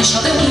ah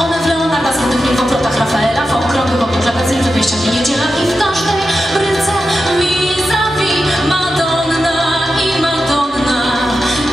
One w Leonarda zbudowali w oplotach Rafaela, w okrągłych oburzach, w wyjściach i niedziela i w każdej bryce vis-a-vis Madonna i Madonna.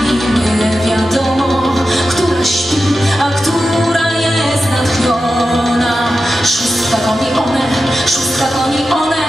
I nie wiadomo, która śpi, a która jest natchniona. Szóstka koni one, szóstka koni one.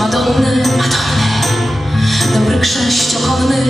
Madonny, Madonny. Dobry krześć ochowny,